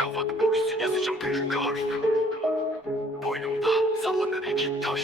Kavat boysu yazacağım büyük harf Boynumda sallanır iki taş.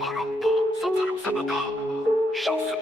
Paramda satarım sana da. Şansım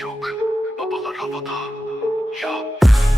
yok Babalar havada. Ya.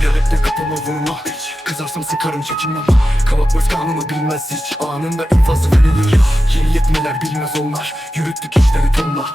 Gerekte kapıma vurma hiç. Kızarsam sıkarım çekinmem. Kavak boş kanunu bilmez hiç. Anında infazı verilir. Yeni yetmeler bilmez onlar. Yürüttük işleri tonla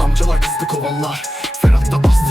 Amcalar kızdı kovallar. Ferhat da sonlar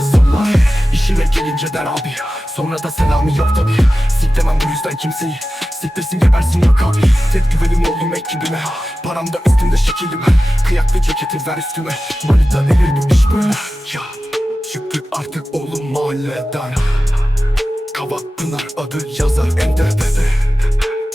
İşime gelince der abi. Sonra da selamı yok tabi Siklemem bu yüzden kimseyi. Siktirsin gebersin yok abi. Tek güvenim oğlum ekibime Param da üstümde şekilim Kıyaklı ceketi ver üstüme. Manita erir iş böyle Ya Çıktı artık oğlum mahalleden. Kavak Pınar adı yazar MDP'de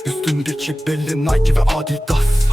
Üstündeki belli Nike ve Adidas.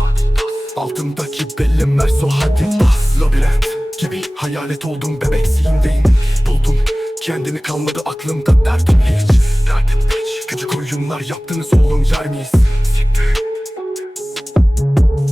Altındaki belli Merso Adidas Labirent gibi hayalet oldum bebek zihnindeyim Buldum Kendini kalmadı aklımda derdim hiç Derdim hiç. Küçük oyunlar yaptınız oğlum yer miyiz? Siktir.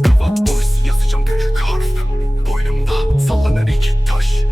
Kavat boş yazacağım büyük harf. Boynumda sallanan iki taş.